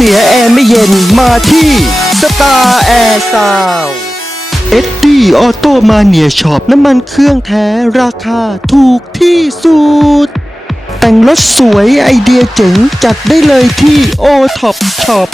เสียแอร์ไม่เย็นมาที่สตาร์แอร์ซาวเอ็ดดี้ออโตมาเนียช็อปน้ำมันเครื่องแท้ราคาถูกที่สุด แต่งรถสวยไอเดียเจ๋งจัดได้เลยที่โอท็อปช็อป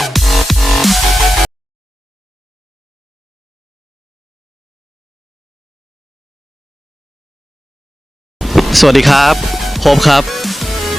สวัสดีครับโฮมครับ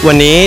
วันนี้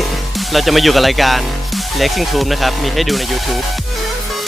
เราจะมาอยู่กับรายการ Lexing Tube นะครับ มีให้ดูใน YouTube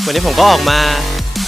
วันนี้ผมก็ออกมา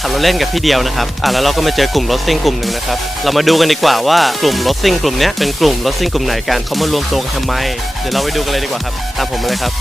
ขับรถเล่นกับพี่เดียวนะครับ อะแล้วเราก็มาเจอกลุ่มรถซิ่งกลุ่มหนึ่งนะครับ เรามาดูกันดีกว่าว่ากลุ่มรถซิ่งกลุ่มนี้เป็นกลุ่มรถซิ่งกลุ่มไหนกันเขามารวมตัวกันทำไม เดี๋ยวเราไปดูกันเลยดีกว่าครับ ตามผมมาเลยครับ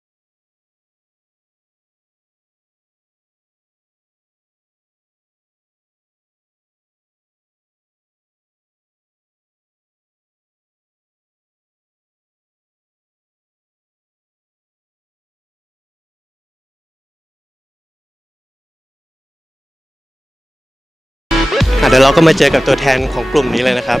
เดี๋ยวเราก็มาเจอกับตัวแทนของกลุ่มนี้เลยนะครับ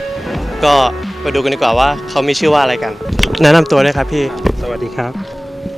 ก็มาดูกันดีกว่าว่าเขามีชื่อว่าอะไรกัน แนะนำตัวด้วยครับพี่ สวัสดีครับ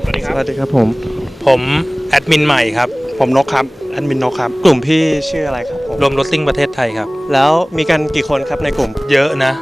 สวัสดีคสรับ วัสดีครับผม ผมแอดมินใหม่ครับ ผมนกครับแอดมินนกครับ กลุ่มพี่ชื่ออะไรครับผม รวมรถซิ่งประเทศไทยครับ แล้วมีกันกี่คนครับในกลุ่ม เยอะนะ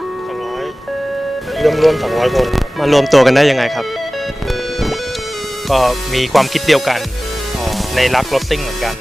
200รวมรวม200คน มารวมตัวกันได้ยังไงครับ ก็มีความคิดเดียวกัน ในรักรถซิ่งเหมือนกัน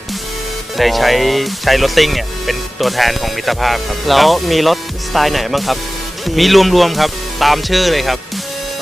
เลยใช้ใช้รถซิ่งเนี่ยเป็นตัวแทนของมิตรภาพครับแล้วมีรถสไตล์ไหนบ้างครับที่มีรวมๆครับตามชื่อเลยครับ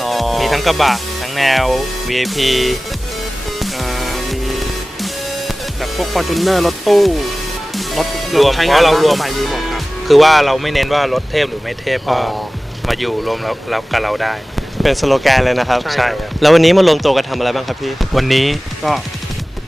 อ๋อมีทั้งกระบะทั้งแนว VIP อ่ามีแบบพวกฟอร์จูเนอร์รถตู้รถรวมใช้เพงานราะเรารวมทั่ไปมีหมดครับคือว่าเราไม่เน้นว่ารถเทพหรือไม่เทพอ๋ก็อมาอยู่รวมแล้วแล้วกับเราได้ เป็นสโลแกนเลยนะครับใช่ใช่ครับแล้ววันนี้มารวมตัวกันทำอะไรบ้างครับพี่ วันนี้ก็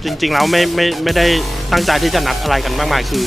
จริง ๆ แล้วไม่ไม่ไม่ได้ตั้งใจที่จะนัดอะไรกันมากมายคือ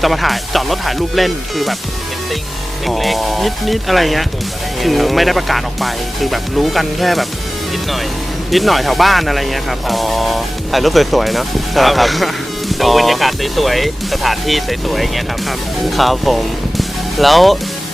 จะมาถ่ายจอดรถถ่ายรูปเล่นคือแบบเก็ตติ้งอ๋อเล็กนิดนิดอะไรเงี้ยๆอะไรคืเงี้อยไม่ได้ประกาศออกไป คือแบบรู้กันแค่แบบนิดหน่อยนิดหน่อยแถวบ้านอะไรเงี้ยครับอ๋อถ่ายรูปสวยๆเนอะใช่ไหมครับ ดูบรรยากาศสวยๆสถานที่สวยๆอย่างเงี้ยครับ ครับ ครับผม แล้ว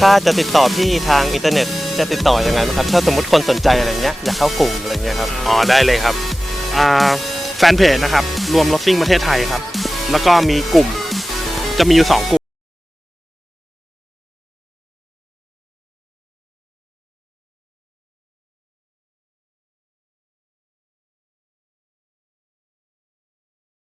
ถ้าจะติดต่อพี่ทางอินเทอร์เน็ตจะติดต่อยังไงบ้างครับ ถ้าสมมติคนสนใจอะไรเงี้ยอยากเข้ากลุ่มอะไรเงี้ยครับ อ๋อได้เลยครับ อ่า แฟนเพจนะครับ รวมรถซิ่งประเทศไทยครับ แล้วก็มีกลุ่มจะมีอยู่สองกลุ่ม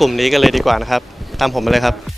กลุ่มนี้กันเลยดีกว่านะครับ ตามผมมาเลยครับ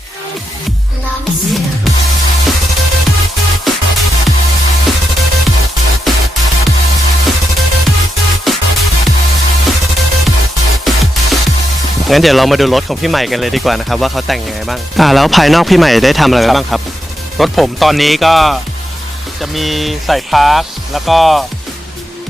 งั้นเดี๋ยวเรามาดูรถของพี่ใหม่กันเลยดีกว่านะครับว่าเขาแต่งยังไงบ้าง อ่าแล้วภายนอกพี่ใหม่ได้ทำอะไรไว้บ้างครับ รถผมตอนนี้ก็จะมีใส่พาร์คแล้วก็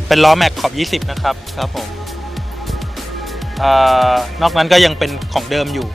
เป็นล้อแม็กขอบ 20 นะครับครับผมอานอกนั้นก็ยังเป็นของเดิมอยู่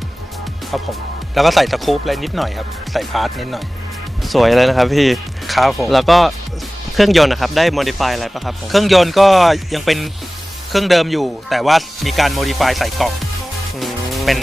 ครับผม แล้วก็ใส่สกู๊ปอะไรนิดหน่อยครับ ใส่พาร์ทนิดหน่อยสวยเลยนะครับพี่ ครับผมแล้วก็เครื่องยนต์นะครับ ได้ modify อะไรปะครับผมเครื่องยนต์ก็ยังเป็นเครื่องเดิมอยู่ แต่ว่ามีการโมดิฟายใส่กล่องอืมเป็น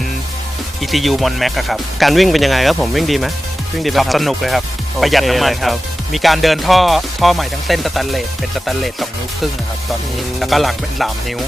ECU Mon Max อะครับการวิ่งเป็นยังไงครับผมวิ่งดีไหมวิ่งดีไหมขับครับ สนุกเลยครับ โอเคประหยัดน้ำมันเลยคครัรับบมีการเดินท่อท่อใหม่ทั้งเส้นสแตนเลสเป็นสแตนเลสสองนิ้วครึ่งนะครับตอนนี้อืมแล้วก็หลังเป็นสามนิ้ว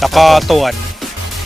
แล้วก็ครับผม ส่วน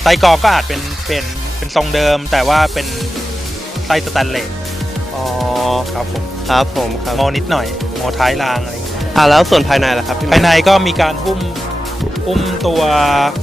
ไส้กรองก็อาจเป็นเป็น เป็นทรงเดิมแต่ว่าเป็นไส้สแตนเลสอ๋อครับผมครับผมครับโมนิดหน่อยโมท้ายรางอะไรอย่างเงี้ยอ่าแล้วส่วนภายในล่ะครับพี่ใหม่ภายในก็มีการหุ้มหุ้มตัว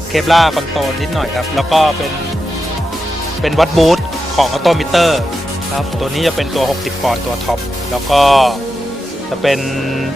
เคปล่าคอนโซลนิดหน่อยครับ แล้วก็เป็นเป็นวัดบูทของออโตมิเตอร์ ครับผมตัวนี้จะเป็นตัว 60ปอนด์ตัวท็อป แล้วก็จะเป็น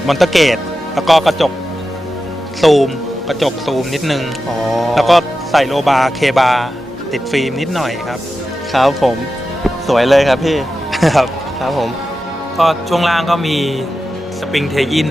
มอนเตอร์เกต แล้วก็กระจกซูม กระจกซูมนิดนึง อ๋อแล้วก็ใส่โลบาร์เคบาร์ ติดฟิล์มนิดหน่อยครับ ครับผม สวยเลยครับพี่ครับครับผม ก็ช่วงล่างก็มีสปริงเทยิน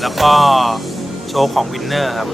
แล้วก็โชว์ของวินเนอร์ครับ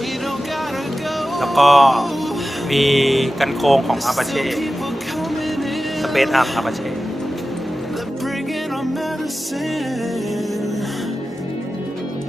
แล้วก็มีกันโครงของอาปาเช่สเปซอาร์มอาปาเช่ They're bringing on medicine.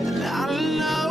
And I know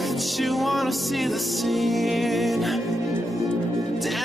that you wanna see the scene.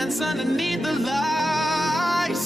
Dance underneath the lights.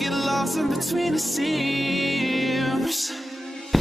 Get lost in between the seams.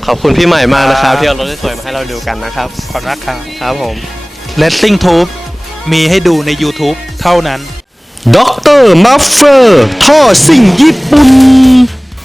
ขอบคุณพี่ใหม่มากนะครับที่เอารถสวยๆมาให้เราดูกันนะครับ ขอบคุณมากครับ ครับผม Racing Tube มีให้ดูใน YouTube เท่านั้น ด็อกเตอร์มัฟเฟอร์ท่อซิ่งญี่ปุ่น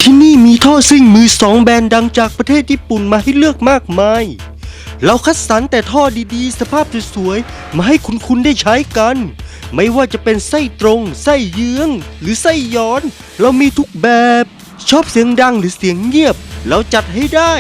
ที่นี่มีท่อซิ่งมือสองแบรนด์ดังจากประเทศญี่ปุ่นมาให้เลือกมากมาย เราคัดสรรแต่ท่อดีๆ สภาพสวยๆ มาให้คุณคุณได้ใช้กัน ไม่ว่าจะเป็นไส้ตรง ไส้เยื้อง หรือไส้ย้อน เรามีทุกแบบ ชอบเสียงดังหรือเสียงเงียบ เราจัดให้ได้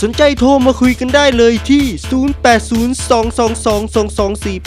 สนใจโทรมาคุยกันได้เลยที่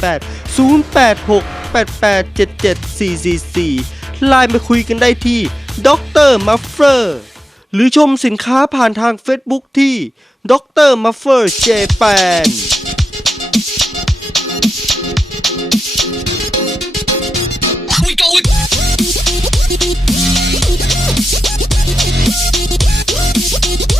0802222248 086887744ไลน์มาคุยกันได้ที่ด็อกเตอร์มัฟเฟอร์หรือชมสินค้าผ่านทาง Facebook ที่ด็อกเตอร์มัฟเฟอร์เจแปน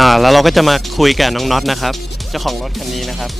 อ่าแล้วเราก็จะมาคุยกับน้องน็อตนะครับ เจ้าของรถคันนี้นะครับ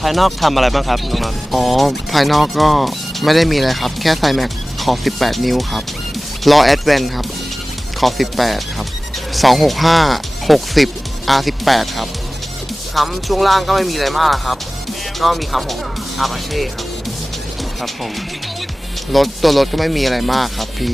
ภายนอกทำอะไรบ้างครับน้องน็อตอ๋อ ภายนอกก็ไม่ได้มีอะไรครับ แค่ใส่แม็กขอบ18 นิ้วครับล้อแอดเวนครับขอบ18 ครับ 265 60 R18 ครับค้ำช่วงล่างก็ไม่มีอะไรมากครับ ก็มีค้ำของ Apache ครับครับผมรถตัวรถก็ไม่มีอะไรมากครับพี่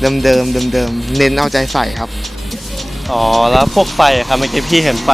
เดิมเดิมเดิมเดิมๆเน้นเอาใจใส่ครับ อ๋อแล้วพวกไฟครับเมื่อกี้พี่เห็นไฟ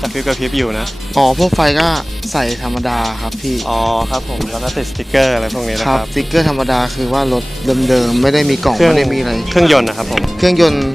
กระพริบกระพริบอยู่นะอ๋อพวกไฟก็ใส่ธรรมดาครับพี่อ๋อครับผมแล้วก็ติดสติกเกอร์อะไรพวกนี้นะคครัรับบสติ๊กเกอร์ธรรมดาคือว่ารถเดิมๆไม่ได้มีกล่องไม่ได้มีอะไร เครื่องยนต์นะครับผมเครื่องยนต์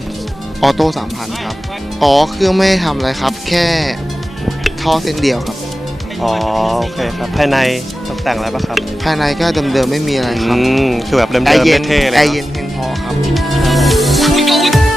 ออโต้3,000ครับอ๋อเครื่องไม่ได้ทำอะไรครับ แค่ท่อเส้นเดียวครับ อ๋อโอเคครับภายในตกแต่งอะไรปะครับภายในก็เดิมๆไม่มีอะไรคอืรับมคือแบบเดิมๆแอร์เย็นเท่ๆเลยแอร์เนเย็อะนเพียงพอครับ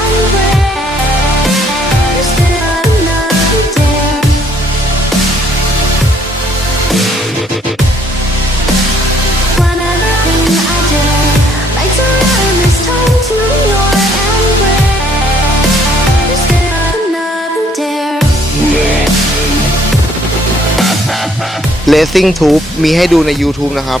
Racing Tube มีให้ดูใน YouTube นะครับ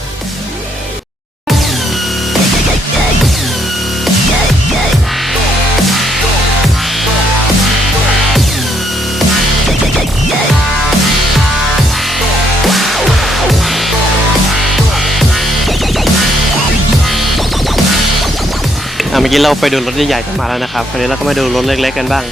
อะเมื่อกี้เราไปดูรถใหญ่ๆกันมาแล้วนะครับคราวนี้เราก็มาดูรถเล็กๆกันบ้าง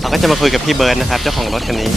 เราก็จะมาคุยกับพี่เบิร์ดนะครับ เจ้าของรถคันนี้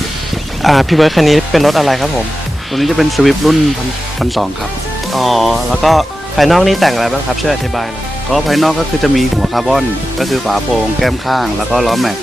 อ่า พี่เบิร์ดคันนี้เป็นรถอะไรครับผม ตัวนี้จะเป็นสวิฟรุ่นพันพันสองครับ อ๋อ แล้วก็ภายนอกนี่แต่งอะไรบ้างครับ ช่วยอธิบายหน่อยก็ภายนอกก็คือจะมีหัวคาร์บอน ก็คือฝาโปร่งแก้มข้าง แล้วก็ล้อแม็ก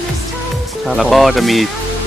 แล้วก็จะมี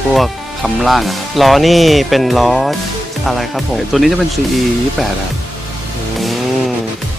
พวกคำล่างอะครับล้อนี่เป็นล้ออะไรครับผมตัวนี้จะเป็น CE 28ครับอืม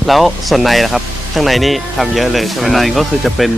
แล้วส่วนในล่ะครับ ข้างในนี่ทำเยอะเลยใช่ไหมภายในก็คือจะเป็น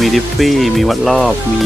มีดิฟฟี่มีวัดรอบ มี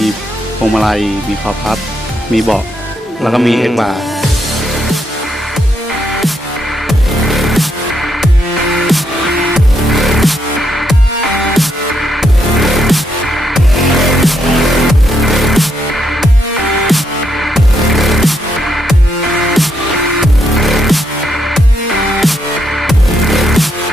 พวงมาลัยมีคอพับ มีเบาะแล้วก็มีเอ็กบาร์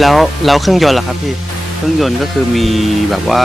แล้วแล้วเครื่องยนต์ล่ะครับพี่ เครื่องยนต์ก็คือมีแบบว่า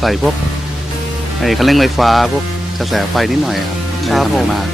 ใส่พวกไอ้คันเร่งไฟฟ้า พวกกระแสไฟนิดหน่อยครับไม่ได้ครับทำผอะไรมมาก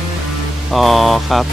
อ๋อครับ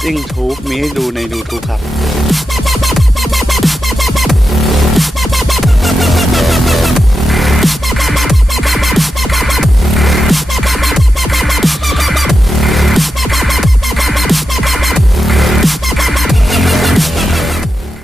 Racing Tube มีให้ดูใน YouTube ครับ